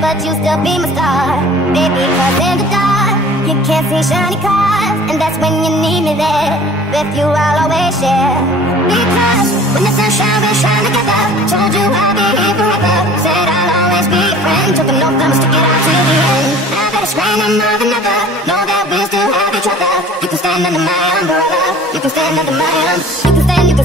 but you still be my star. Baby, cause in the dark, you can't see shiny cars, and that's when you need me there. With you, I'll always share. Because when the sunshine will shine together, told you I'll be here forever. Said I'll always be your friend, took a no thumbs to it out to the end. Now that it's raining more than ever, know that we'll still have each other. You can stand under my umbrella, you can stand under my umbrella. You can stand, you can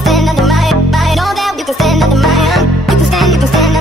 stand under my, umbrella. know that you can stand under my umbrella. You can stand, you can stand.